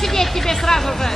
сидеть тебе сразу же.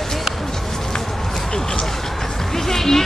Движение.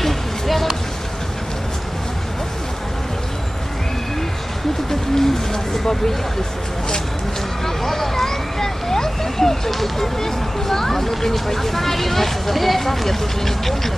Бабы А мы бы не поехали. Остановилась. Наша забыл сам, я тоже не помню.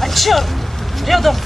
А черт. Рядом.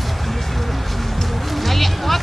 Налево. Вот.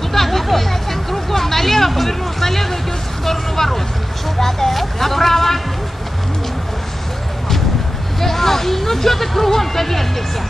Куда ты? Ты кругом налево, повернулся налево, идешь в сторону ворот. Направо. Ну, ну что ты кругом-то вертишься?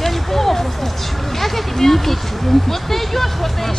Я не поняла просто. Я тебе объясню. Вот ты идешь, вот ты идешь.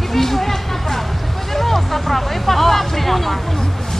Тебе говорят направо. Ты повернулась направо и пошла прямо.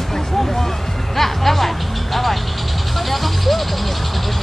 Да, давай, давай.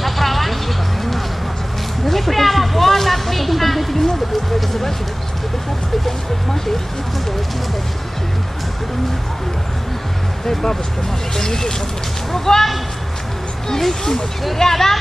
Направо. И прямо, вот, отлично. тебе надо будет вызывать, ты приходишь, ты тянешь как Маша, я же тебе сказала, это не дальше течение. Дай бабушке, Маша, это не будет работать. Кругом. Рядом.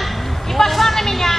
И пошла на меня.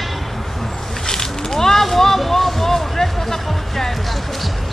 Во, во, во, во, уже что-то получается.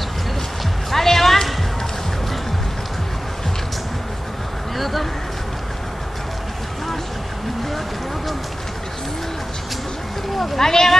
Налево.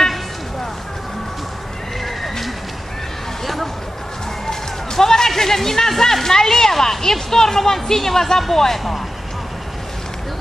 Поворачивайся не назад, налево и в сторону вон синего забоя этого.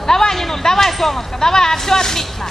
Давай, Нину, давай, солнышко, давай, а все отлично.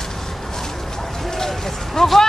Кругом.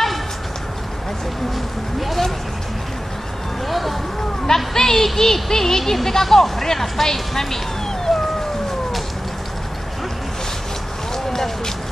Так ты иди, ты иди, ты какого хрена стоишь на месте?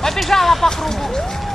Побежала по кругу.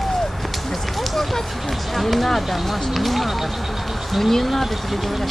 Не надо, Маша, не надо. Ну не надо, тебе говорят.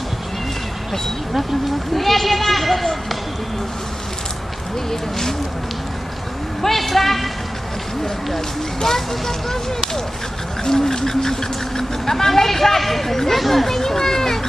Медленно. Мы едем. Быстро. Я туда тоже иду. Команда лежать. Я не понимаю,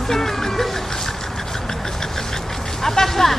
Отошла.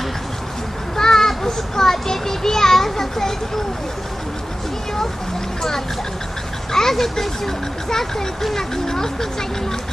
Бабушка, бе-бе-бе, а я завтра иду тренировку заниматься. А я завтра, иду- завтра иду на тренировку заниматься.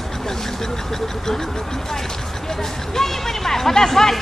Я не понимаю. Подозвать.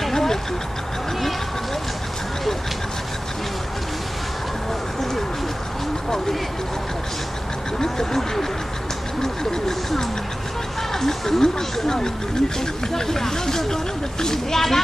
Рядом.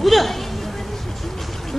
Куда? Ну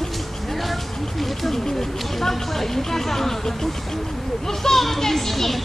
что он у тебя сидит?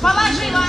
Положила.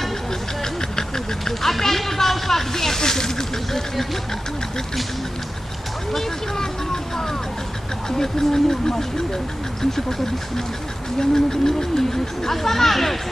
Опять туда ушла. Где? Мне. Тебе кимоно, Маша, да. Слушай, пока без кимоно. Я на тренировку не иду. Останавливайся.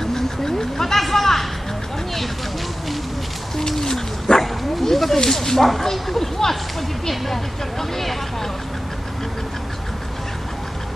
Она не стоит? Ну, без кимоно? Господи, бедная ко мне.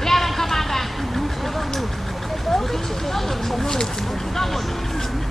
Рядом команда.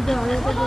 Да, я тогда...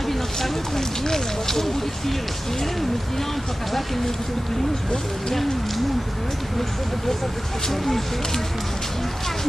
Половина второй недели, потом будет перерыв. Перерыв мы сделаем показательные выступления.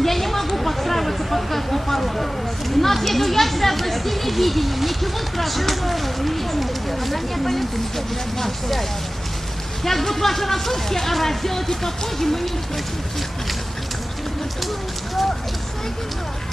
Я не могу подстраиваться под каждую породу. У нас есть я связана с телевидением. Ничего страшного. Сейчас будут ваши ростовские орать. Сделайте попозже, мы не прекращим. Еще один раз.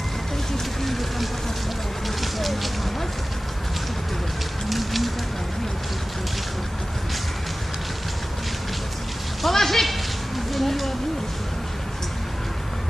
Положить!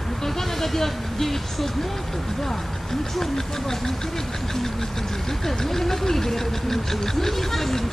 Ну когда надо делать 9 часов ночи? Да, ну черный собак, ну теоретически не будет ходить. Ну могу Игоря когда получилось. Ну не ходили.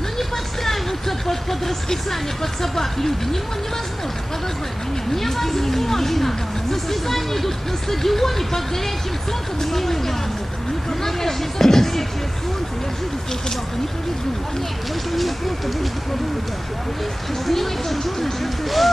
Ну не подстраиваются под, под расписание, под собак люди. Не, мо- невозможно подозвать. Невозможно. этого собака не поведу. Только мне просто будет боковой.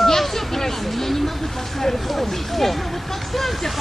Я все понимаю, но я не могу подставить. Вот подставлю тебя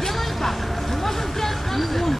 сделаем так.